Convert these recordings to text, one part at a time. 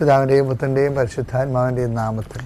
പിതാവിന്റെയും പുത്രന്റെയും പരിശുദ്ധാത്മാവിന്റെയും നാമത്തിൽ.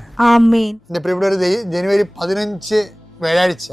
പ്രിയപ്പെട്ട ജനുവരി പതിനഞ്ച് വ്യാഴാഴ്ച.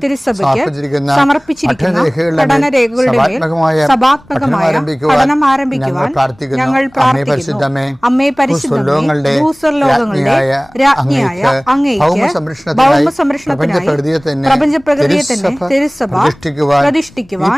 തിരുസഭയ്ക്ക് സമർപ്പിച്ചിരിക്കുന്ന പഠന രേഖകളുടെ മേൽ സഭാത്മകമായ പഠനം ആരംഭിക്കുവാൻ ഞങ്ങൾ പ്രാർത്ഥിക്കുന്നു. അമ്മേ പരിശുദ്ധമേ, ഭൂസ്വർലോകങ്ങളുടെ രാജ്ഞിയായ അങ്ങേക്ക് പ്രപഞ്ചപ്രകൃതിയെ തന്നെ തിരുസഭ പ്രതിഷ്ഠിക്കുവാൻ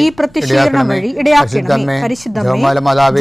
ഈ പ്രത്യക്ഷീകരണം വഴി ഇടയാക്കണമേ. പരിശുദ്ധമേ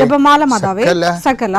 ജപമാല മാതാവേ സകല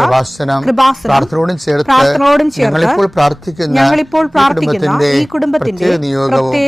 പ്രാർത്ഥനയോടും ചേർത്ത് ഞങ്ങളിപ്പോൾ പ്രാർത്ഥിക്കുന്ന ഞങ്ങളിപ്പോൾ ഈ പ്രാർത്ഥിക്കുന്ന കുടുംബത്തിന്റെ ഈ കുടുംബത്തിന്റെ പ്രത്യേക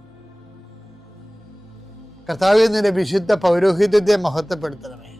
കർത്താവെ നിന്റെ വിശുദ്ധ പൗരോഹിത്യത്തെ മഹത്വപ്പെടുത്തണമേ.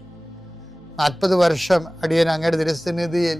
നാൽപ്പത് വർഷം അടിയൻ അങ്ങയുടെ തിരുസന്നിധിയിൽ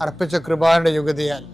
അർപ്പിച്ച കൃപാന്റെ യുഗതിയാൽ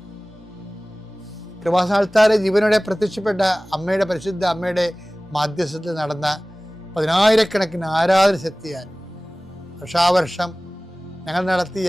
കൃപാസ്ഥാനത്താരെ ജീവനോടെ പ്രത്യക്ഷപ്പെട്ട അമ്മയുടെ പരിശുദ്ധ അമ്മയുടെ മാധ്യസ്ഥത്തിൽ നടന്ന പതിനായിരക്കണക്കിന് ആരാധന ശക്തിയാൽ വർഷാവർഷം ഞങ്ങൾ നടത്തിയ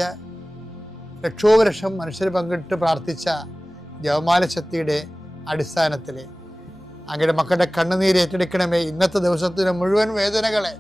ലക്ഷോപലക്ഷം മനുഷ്യർ പങ്കിട്ട് പ്രാർത്ഥിച്ച ജവമാല ശക്തിയുടെ അടിസ്ഥാനത്തിൽ അങ്ങയുടെ മക്കളുടെ കണ്ണുനീര് ഏറ്റെടുക്കണമേ. ഇന്നത്തെ ദിവസത്തിന് മുഴുവൻ വേദനകളെ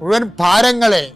മുഴുവൻ ഭാരങ്ങളെ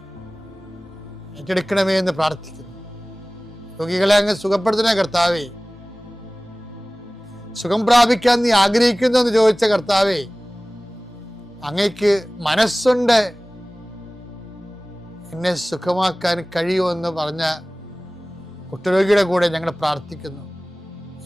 ഏറ്റെടുക്കണമേ എന്ന് പ്രാർത്ഥിക്കുന്നു. രോഗികളെ അങ്ങ് സുഖപ്പെടുത്തുന്ന കർത്താവേ. സുഖം പ്രാപിക്കാൻ നീ ആഗ്രഹിക്കുന്നു എന്ന് ചോദിച്ച കർത്താവേ അങ്ങയ്ക്ക് മനസ്സുണ്ട്. എന്നെ സുഖമാക്കാൻ കഴിയുമെന്ന് പറഞ്ഞ കുട്ടരോഗിയുടെ കൂടെ ഞങ്ങൾ പ്രാർത്ഥിക്കുന്നു.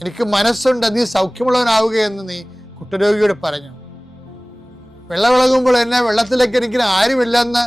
എനിക്ക് മനസ്സുണ്ട് നീ സൗഖ്യമുള്ളവനാവുകയെന്ന് നീ കുട്ടരോഗിയോട് പറഞ്ഞു. വെള്ളമിളകുമ്പോൾ എന്നെ വെള്ളത്തിലേക്ക് എനിക്ക് ആരുമില്ലെന്ന്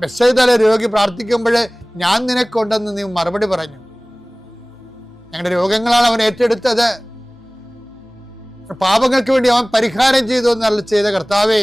ബെസ്സൈതല രോഗി പ്രാർത്ഥിക്കുമ്പോൾ ഞാൻ നിനക്കുണ്ടെന്ന് നീ മറുപടി പറഞ്ഞു. ഞങ്ങളുടെ രോഗങ്ങളാണ് അവൻ ഏറ്റെടുത്തത്. പാപങ്ങൾക്ക് വേണ്ടി അവൻ പരിഹാരം ചെയ്തു എന്നല്ല ചെയ്ത കർത്താവേ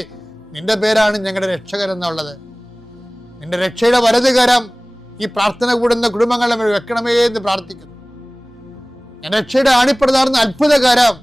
നിന്റെ പേരാണ് ഞങ്ങളുടെ രക്ഷകൻ എന്നുള്ളത്. നിന്റെ രക്ഷയുടെ വലതുകരം ഈ പ്രാർത്ഥന കൂടുന്ന കുടുംബങ്ങളെ വെക്കണമേ എന്ന് പ്രാർത്ഥിക്കുന്നു. രക്ഷയുടെ ആണിപ്രധാർന്ന അത്ഭുതകരം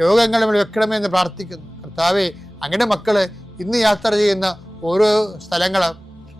രോഗങ്ങൾ വെക്കണമേ എന്ന് പ്രാർത്ഥിക്കുന്നു. കർത്താവെ അങ്ങയുടെ മക്കൾ ഇന്ന് യാത്ര ചെയ്യുന്ന ഓരോ സ്ഥലങ്ങളും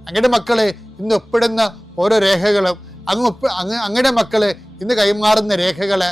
അങ്ങയുടെ മക്കൾ ഇന്ന് ഒപ്പിടുന്ന ഓരോ രേഖകളും അങ്ങ് ഒപ്പ് അങ്ങ് അങ്ങയുടെ മക്കൾ ഇന്ന് കൈമാറുന്ന രേഖകൾ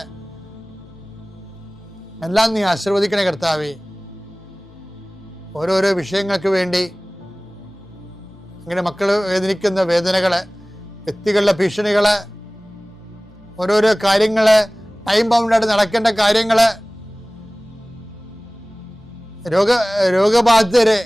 എല്ലാം നീ ആശീർവദിക്കണേ കർത്താവേ. ഓരോരോ വിഷയങ്ങൾക്ക് വേണ്ടി അങ്ങനെ മക്കൾ വേദനിക്കുന്ന വേദനകൾ വ്യക്തികളുടെ ഭീഷണികൾ ഓരോരോ കാര്യങ്ങൾ ടൈം ബൗണ്ടായിട്ട് നടക്കേണ്ട കാര്യങ്ങൾ രോഗ രോഗബാധിതരെ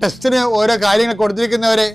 ടെസ്റ്റിന് ഓരോ കാര്യങ്ങൾ കൊടുത്തിരിക്കുന്നവരെ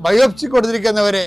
ബയോപ്സി കൊടുത്തിരിക്കുന്നവരെ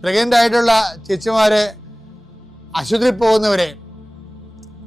പ്രഗ്നന്റ് ആയിട്ടുള്ള ചേച്ചിമാരെ ആശുപത്രിയിൽ പോകുന്നവരെ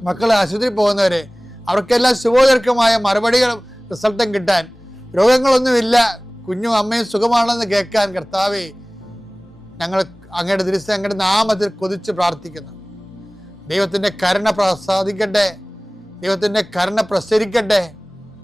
മക്കൾ ആശുപത്രിയിൽ പോകുന്നവരെ അവർക്കെല്ലാം ശുഭോദർക്കമായ മറുപടികൾ റിസൾട്ടും കിട്ടാൻ രോഗങ്ങളൊന്നുമില്ല കുഞ്ഞും അമ്മയും സുഖമാണെന്ന് കേൾക്കാൻ കർത്താവേ ഞങ്ങൾ അങ്ങയുടെ ദിവസം അങ്ങയുടെ നാമത്തിൽ കൊതിച്ച് പ്രാർത്ഥിക്കുന്നു. ദൈവത്തിന്റെ കരുണ പ്രസാദിക്കട്ടെ. ദൈവത്തിന്റെ കരുണ പ്രസരിക്കട്ടെ.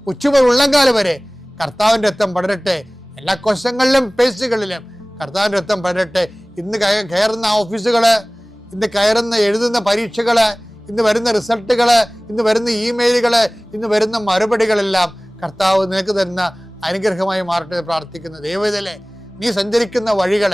ഉച്ചമ ഉള്ളംകാലം വരെ കർത്താവിന്റെ രക്തം പടരട്ടെ. എല്ലാ കോശങ്ങളിലും പേശുകളിലും കർത്താവിന്റെ രക്തം പടരട്ടെ. ഇന്ന് കയറുന്ന ഓഫീസുകൾ ഇന്ന് കയറുന്ന എഴുതുന്ന പരീക്ഷകൾ ഇന്ന് വരുന്ന റിസൾട്ടുകൾ ഇന്ന് വരുന്ന ഇമെയിലുകൾ ഇന്ന് വരുന്ന മറുപടികളെല്ലാം കർത്താവ് നിനക്ക് തരുന്ന അനുഗ്രഹമായി മാറട്ടെ പ്രാർത്ഥിക്കുന്നു. ദൈവത്തിലെ നീ സഞ്ചരിക്കുന്ന വഴികൾ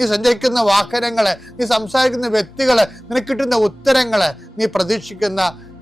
നീ സഞ്ചരിക്കുന്ന വാഹനങ്ങൾ നീ സംസാരിക്കുന്ന വ്യക്തികൾ നിനക്ക് കിട്ടുന്ന ഉത്തരങ്ങൾ നീ പ്രതീക്ഷിക്കുന്ന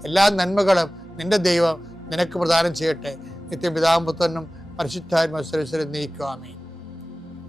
എല്ലാ നന്മകളും നിന്റെ ദൈവം നിനക്ക് പ്രദാനം ചെയ്യട്ടെ. നിത്യം പിതാവും പുത്രനും പരിശുദ്ധാത്മ മത്സരം നീക്കുവാമേ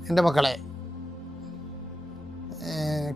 എന്റെ മക്കളെ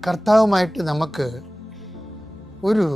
കർത്താവുമായിട്ട് നമുക്ക് ഒരു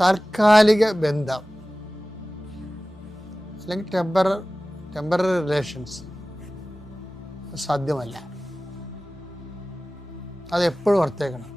താൽക്കാലിക ബന്ധം അല്ലെങ്കിൽ ടെമ്പറ ടെമ്പററി റിലേഷൻസ് സാധ്യമല്ല. അത് എപ്പോഴും ഓർത്തേക്കണം.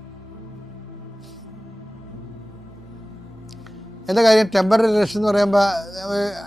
എന്താ കാര്യം? ടെമ്പററി റിലേഷൻ എന്ന് പറയുമ്പോൾ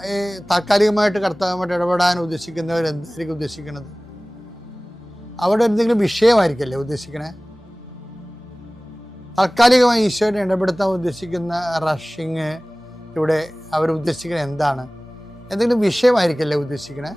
ഈ താൽക്കാലികമായിട്ട് കർത്താവുമായിട്ട് ഇടപെടാൻ ഉദ്ദേശിക്കുന്നവർ എന്തായിരിക്കും ഉദ്ദേശിക്കുന്നത്? അവിടെ എന്തെങ്കിലും വിഷയമായിരിക്കല്ലേ ഉദ്ദേശിക്കണേ? താൽക്കാലികമായി ഈശോനെ ഇടപെടുത്താൻ ഉദ്ദേശിക്കുന്ന റഷിങ് ഇവിടെ അവർ എന്താണ്? എന്തെങ്കിലും വിഷയമായിരിക്കല്ലേ ഉദ്ദേശിക്കണേ?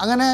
അങ്ങനെ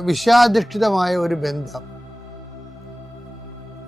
വിഷയാധിഷ്ഠിതമായ ഒരു ബന്ധം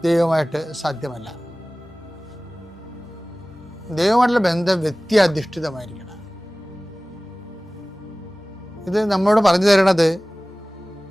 ദൈവമായിട്ട് സാധ്യമല്ല. ദൈവമായിട്ടുള്ള ബന്ധം വ്യക്തിയധിഷ്ഠിതമായിരിക്കണം. ഇത് നമ്മളോട് പറഞ്ഞു തരണത്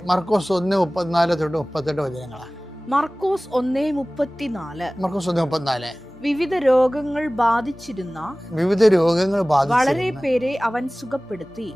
മർക്കോസ് ഒന്ന് മുപ്പത്തിനാല് തൊട്ട് മുപ്പത്തെട്ട് വചനങ്ങളാണ്. മർക്കോസ് ഒന്നേ മുപ്പത്തിനാല്. മർക്കോസ് ഒന്ന് മുപ്പത്തിനാല്. വിവിധ രോഗങ്ങൾ ബാധിച്ചിരുന്ന വിവിധ രോഗങ്ങൾ വളരെ പേരെ അവൻ സുഖപ്പെടുത്തി.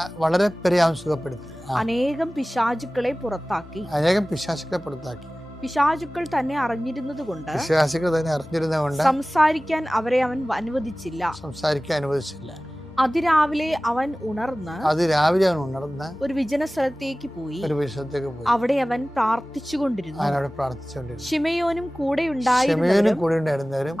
വളരെ പേരെ അവൻ സുഖപ്പെടുത്തി. അനേകം പിശാചുക്കളെ പുറത്താക്കി. അനേകം പിശാചുക്കളെ പുറത്താക്കി. പിശാചുക്കൾ തന്നെ അറിഞ്ഞിരുന്നതുകൊണ്ട് കൊണ്ട് തന്നെ അറിഞ്ഞിരുന്നതുകൊണ്ട് സംസാരിക്കാൻ അവരെ അവൻ അനുവദിച്ചില്ല. സംസാരിക്കാൻ അനുവദിച്ചില്ല. അതിരാവിലെ അവൻ ഉണർന്ന് അതിരാവിലെ അവൻ ഉണർന്ന് ഒരു വിജന സ്ഥലത്തേക്ക് പോയി. ഒരു വിഷയത്തേക്ക് പോയി. അവിടെ അവൻ പ്രാർത്ഥിച്ചുകൊണ്ടിരുന്നു. അവനവിടെ പ്രാർത്ഥിച്ചുകൊണ്ടിരുന്നു. ഷിമയോനും കൂടെ ഉണ്ടായിരുന്നു കൂടെ ഉണ്ടായിരുന്നവരും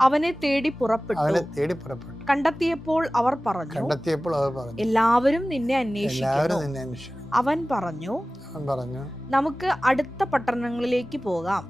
അവനെ തേടി പുറപ്പെട്ടു. അവനെ തേടി പുറപ്പെട്ടു. കണ്ടെത്തിയപ്പോൾ അവർ പറഞ്ഞു കണ്ടെത്തിയപ്പോൾ അവർ പറഞ്ഞു. എല്ലാവരും നിന്നെ അന്വേഷിക്കുന്നു. എല്ലാവരും നിന്നെ അന്വേഷിച്ചു അവൻ പറഞ്ഞു അവൻ പറഞ്ഞു നമുക്ക് അടുത്ത പട്ടണങ്ങളിലേക്ക് പോകാം.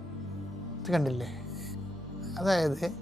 ഇത് കണ്ടില്ലേ? അതായത്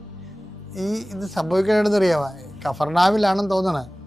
ഈ ഇത് സംഭവിക്കണമെന്ന് അറിയാമോ കഫർണാവിലാണെന്ന് തോന്നണത്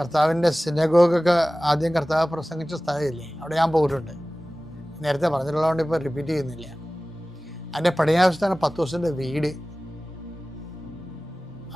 കർത്താവിന്റെ സിനഗോഗൊക്കെ ആദ്യം കർത്താവ് പ്രസംഗിച്ച സ്ഥലമില്ലേ? അവിടെ ഞാൻ പോയിട്ടുണ്ട്. നേരത്തെ പറഞ്ഞിട്ടുള്ളതുകൊണ്ട് ഇപ്പോൾ റിപ്പീറ്റ് ചെയ്യുന്നില്ല. അതിന്റെ പടിഞ്ഞാവശത്താണ് പത്ത് ദിവസത്തിന്റെ വീട്.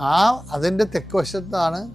ആ അതിന്റെ തെക്ക് വശത്താണ്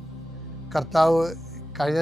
കർത്താവ് കഴിഞ്ഞ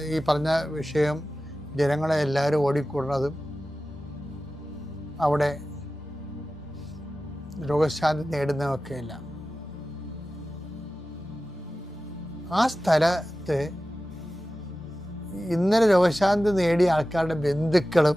ഈ പറഞ്ഞ വിഷയം ജനങ്ങളെ എല്ലാവരും ഓടിക്കൂടുന്നതും. അവിടെ രോഗശാന്തി നേടുന്നതൊക്കെയല്ല ആ സ്ഥലത്ത് ഇന്നലെ രോഗശാന്തി നേടിയ ആൾക്കാരുടെ ബന്ധുക്കളും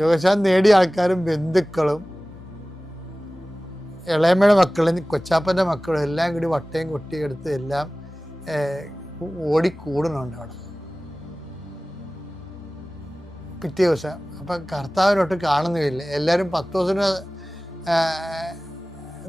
രോഗശാന്തി നേടിയ ആൾക്കാരും ബന്ധുക്കളും ഇളയമ്മയുടെ മക്കളും കൊച്ചാപ്പന്റെ മക്കളും എല്ലാം കൂടി വട്ടയും കൊട്ടിയും എടുത്ത് എല്ലാം ഓടിക്കൂടുന്നുണ്ട് അവിടെ. പിറ്റേ ദിവസം. അപ്പം കർത്താവിനൊട്ട് കാണുന്നുമില്ല എല്ലാവരും പത്ത് ദിവസത്തിന്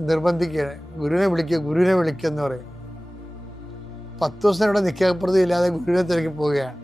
നിർബന്ധിക്കുകയാണ്. ഗുരുവിനെ വിളിക്കുക ഗുരുവിനെ വിളിക്കുക എന്ന് പറയും. പത്ത് ദിവസം ഇവിടെ നിൽക്കപ്പുറത്തും ഇല്ലാതെ ഗുരുവിനെ തിരക്കി പോവുകയാണ്.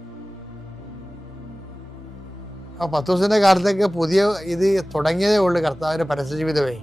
ആ പത്ത് ദിവസത്തിന്റെ കാലത്തേക്ക് പുതിയ ഇത് തുടങ്ങിയതേ ഉള്ളൂ കർത്താവിന്റെ പരസ്യജീവിതമേ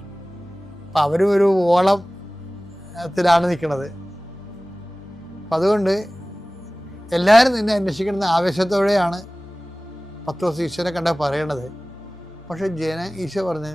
അപ്പം അവരും ഒരു ഓളത്തിലാണ് നിൽക്കുന്നത്. അപ്പം അതുകൊണ്ട് എല്ലാവരും നിന്നെ അന്വേഷിക്കുന്ന ആവേശത്തോടെയാണ് പത്ത് ദിവസം ഈശ്വരനെ കണ്ട പറയണത്. പക്ഷെ ജന ഈശോ പറഞ്ഞ്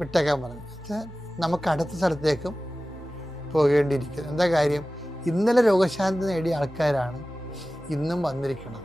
വിട്ടേക്കാൻ പറഞ്ഞു. നമുക്ക് അടുത്ത സ്ഥലത്തേക്കും പോകേണ്ടിയിരിക്കുന്നത് എന്താ കാര്യം? ഇന്നലെ രോഗശാന്തി നേടിയ ആൾക്കാരാണ് ഇന്നും വന്നിരിക്കുന്നത്.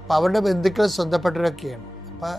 അപ്പം അവരുടെ ബന്ധുക്കൾ സ്വന്തപ്പെട്ടവരൊക്കെയാണ്. അപ്പം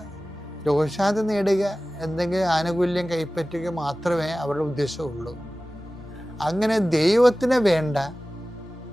രോഗശാന്തി നേടുക എന്തെങ്കിലും ആനുകൂല്യം കൈപ്പറ്റുക മാത്രമേ അവരുടെ ഉദ്ദേശമുള്ളൂ അങ്ങനെ ദൈവത്തിന് വേണ്ട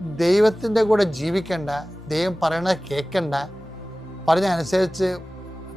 ദൈവത്തിന്റെ കൂടെ ജീവിക്കണ്ട ദൈവം പറയണ കേൾക്കണ്ട പറഞ്ഞ അനുസരിച്ച്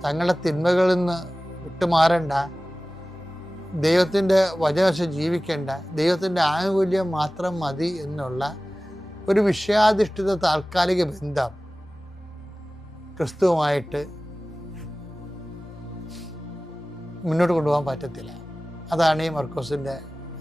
തങ്ങളുടെ തിന്മകളിൽ നിന്ന് വിട്ടുമാറണ്ട ദൈവത്തിന്റെ വചവശം ജീവിക്കേണ്ട ദൈവത്തിന്റെ ആനുകൂല്യം മാത്രം മതി എന്നുള്ള ഒരു വിഷയാധിഷ്ഠിത താൽക്കാലിക ബന്ധം ക്രിസ്തുവുമായിട്ട് മുന്നോട്ട് കൊണ്ടുപോകാൻ പറ്റത്തില്ല. അതാണ് ഈ മർക്കോസിന്റെ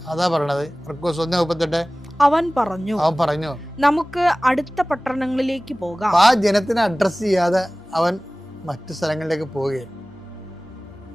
അതാ പറയണത് മർക്കോസ് ഒന്നേ മുപ്പത്തെട്ട്. അവൻ പറഞ്ഞു അവൻ പറഞ്ഞു നമുക്ക് അടുത്ത പട്ടണങ്ങളിലേക്ക് പോകാം. ആ ജനത്തിനെ അഡ്രസ്സ് ചെയ്യാതെ അവൻ മറ്റു സ്ഥലങ്ങളിലേക്ക് പോവുകയാണ്.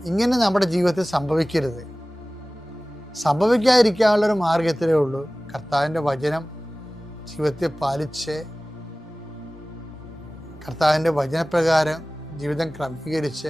ഇങ്ങനെ നമ്മുടെ ജീവിതത്തിൽ സംഭവിക്കരുത്. സംഭവിക്കാതിരിക്കാനുള്ള ഒരു മാർഗത്തിലേ ഉള്ളൂ. കർത്താവിന്റെ വചനം ജീവിതത്തെ പാലിച്ച് കർത്താവിന്റെ വചനപ്രകാരം ജീവിതം ക്രമീകരിച്ച്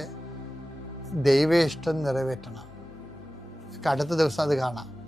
ദൈവേഷ്ടം നിറവേറ്റണം. അടുത്ത ദിവസം അത് കാണാം.